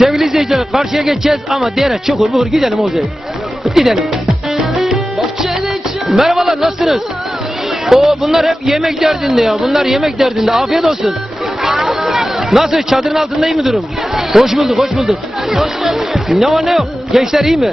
Sevgili izleyiciler karşıya geçeceğiz ama dere çukur bukur gidelim Olcay. Gidelim. Merhabalar nasılsınız? O bunlar hep yemek derdinde ya. Bunlar yemek derdinde. Afiyet olsun. Nasıl? Çadırın altında iyi mi durum? Hoş bulduk, hoş bulduk. Ne var ne yok? Gençler iyi mi?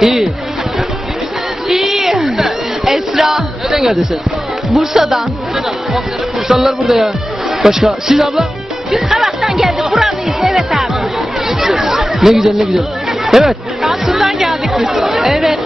İyi. İyi. Esra. Nereden geldin sen? Bursa'dan. Bursalılar burada ya. Başka? Siz abla? Biz Kavak'tan geldik. Buralıyız. Evet abi. Ne güzel ne güzel. Evet. Samsun'dan geldik biz. Evet.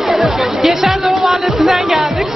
Geçen Doğu Mahallesi'nden geldik.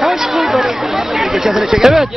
Hoş bulduk. Evet.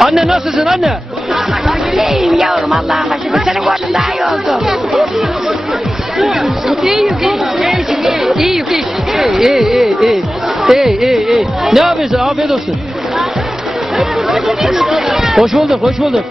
Anne nasılsın anne? İyiyim yavrum Allah'ın şükür. Senin gördüğün daha iyi oldu. İyiyim, iyiyim, iyiyim. İyi iyi iyi. İyi iyi iyi. Ne yapıyorsun? Afiyet olsun. Hoş bulduk, hoş bulduk.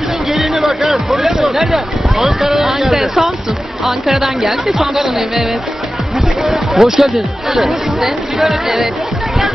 Bizim gelini bakar. Konuşsun. Nerede? Ankara'dan Ankara, geldi. Samsun. Ankara'dan geldik. Samsun'dayım evet. Hoş geldin. Evet.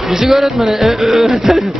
Müzik öğretmeni, e, ö- öğretmenim.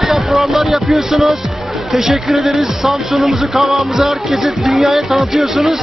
Güzel programlar yapıyorsunuz. Teşekkür ederiz. Samsun'umuzu, kavağımızı herkese dünyaya tanıtıyorsunuz.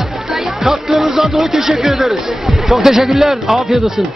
Katkılarınızdan dolayı teşekkür ederiz. Çok teşekkürler. Afiyet olsun.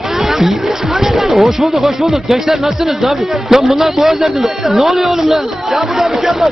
Hoş bulduk, hoş bulduk. Gençler nasılsınız? Yapıyorsunuz? Lan bunlar boğaz derdinde. Ne oluyor oğlum lan? Ya bu da mükemmel.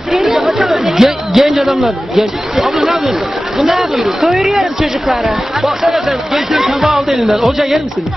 Gen- genç adamlar. Genç. Abla ne yapıyorsun? Bunlar ne yapıyor? Doyuruyorum çocukları. Baksana sen gençler tabağı aldı elinden. Hoca yer misin?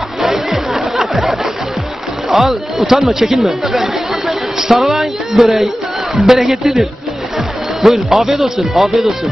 Al utanma çekinme. Sarılan böreği bereketlidir. Buyur afiyet olsun afiyet olsun.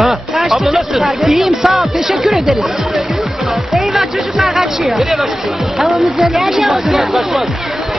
Aha, abla nasılsın? İyiyim sağ ol. Teşekkür ederiz. Eyvah çocuklar kaçıyor. Nereye kaçıyorsun? Havamız gel Gel, kaçmaz.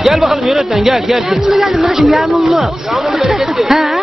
Gel bakalım yönetmen gel gel. Yağmurlu geldim başım yağmurlu. Yağmurlu bereketli. Ha?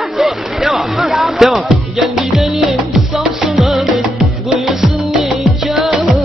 Devam. Devam. Gel gidelim Samsun'a buyursun nikahını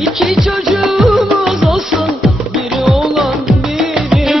İki çocuğumuz olsun Biri oğlan biri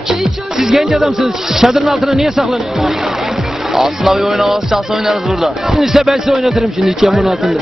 İki çocuk Siz genç adamsınız. Çadırın altına niye saklan? Aslında bir oyun havası çalsa oynarız burada. Size ben size oynatırım şimdi yağmurun altında.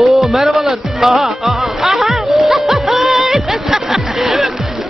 Oo merhabalar. Aha aha. Aha.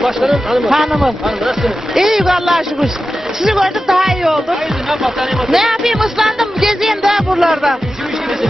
Başkanım hanım. Hanımım. Hanım nasılsınız? İyi Allah'a şükür. Sizi gördük daha iyi olduk. Hayırdır ne battaniye Ne yapayım ıslandım gezeyim daha buralarda.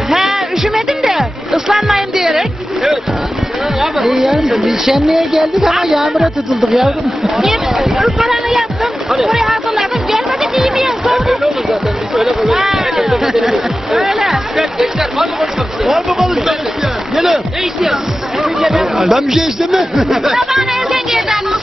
He üşümedim de ıslanmayayım diyerek. Evet. Ne yapalım? İyi yavrum biz şenliğe geldik ama yağmura tutulduk yavrum. Niye? Rütbalarını yaptım. Ben bir şey geldi.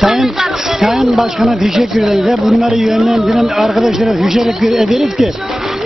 Sayın, Sayın Başkan'a teşekkür ederiz ve bunları yönlendiren arkadaşlara teşekkür ederiz ki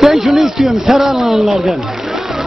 ben şunu istiyorum Saralanlardan.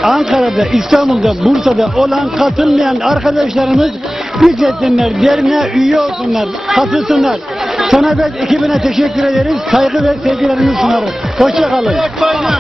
Ankara'da, İstanbul'da, Bursa'da olan katılmayan arkadaşlarımız Hücrettinler derneğe üye olsunlar, katılsınlar. Sanabet ekibine teşekkür ederiz, saygı ve sevgilerimizi sunarız. Hoşça kalın.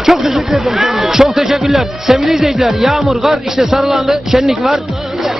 Çok teşekkür ederim. Çok teşekkürler. Sevgili izleyiciler yağmur, kar işte sarılandı şenlik var.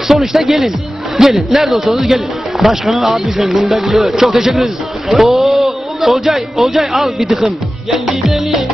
Sonuçta gelin. Gelin. Nerede olsanız gelin. Başkanın abisi bunu da biliyor. Çok teşekkür ederiz. Oo, Olcay, Olcay al bir tıkım. Gel gidelim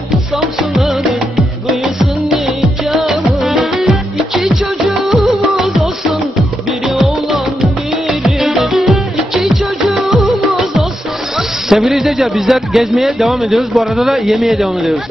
Sevgili izleyiciler bizler gezmeye devam ediyoruz. Bu arada da yemeğe devam ediyoruz.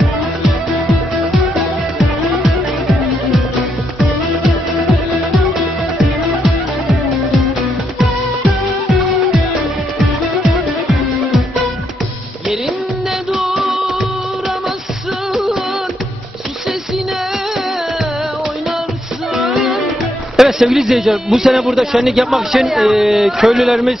Evet sevgili izleyiciler bu sene burada şenlik yapmak için e, köylülerimiz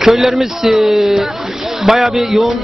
köylülerimiz e, bayağı bir yoğun